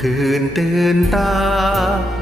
คืนตื่นตา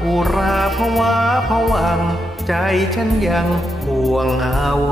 อุราภวาผวัง ใจฉันยังห่วงอาว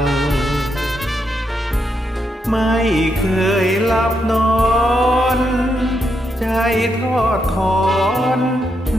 รณ์ไม่เคยหลับนอน ใจทอดถอน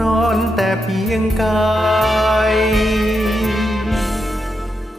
นอนแต่เพียงกาย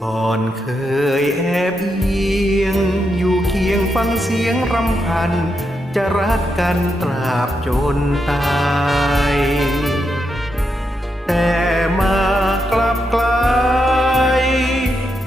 ก่อนเคยแอบเอียง อยู่เคียงฟังเสียงรำพัน จะรักกันตราบจนตาย แต่มากลับกลาย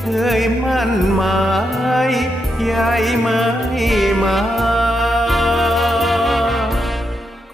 เคยมั่นหมายใหญ่ไม่มา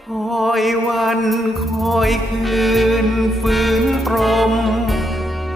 คอยวันคอยคืนฝืนตรม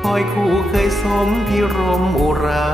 คอยคู่เคยสมพิรมอุรา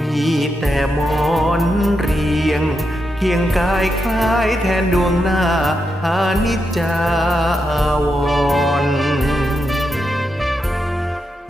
มีแต่หมอนเรีย งเคียงกายคล้ายแทนดวงหน้าอานิจจาอาวร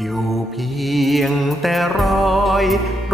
อยู่เพียงแต่รอย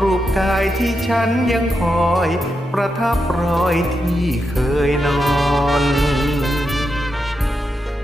รูปกายที่ฉันยังคอย ประทับรอยที่เคยนอน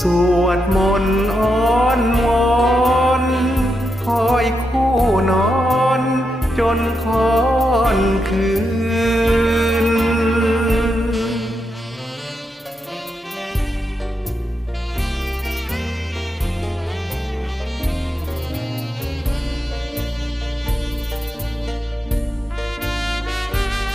สวดมนต์อ้อนวอนคอยคู่นอน จนคอนคืน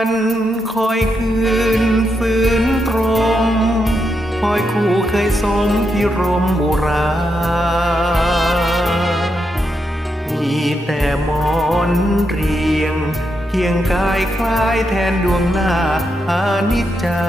วันคอยคืนฝืนตรมคอยคู่เคยสมที่รมอุรา มีแต่หมอนเรียงเคียงกายคล้ายแทนดวงหน้าอานิจจา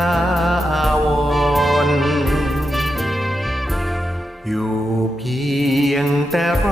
ร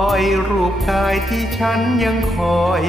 อยรูปกายที่ฉันยังคอย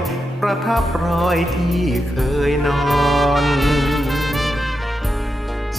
ประทับรอยที่เคยนอน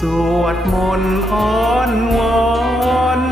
สวดมนต์อ้อนวอน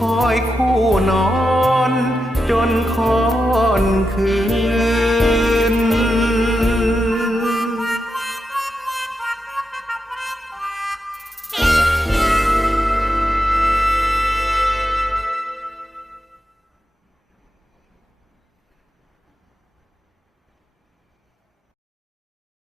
คอยคู่นอน จนคอนคืน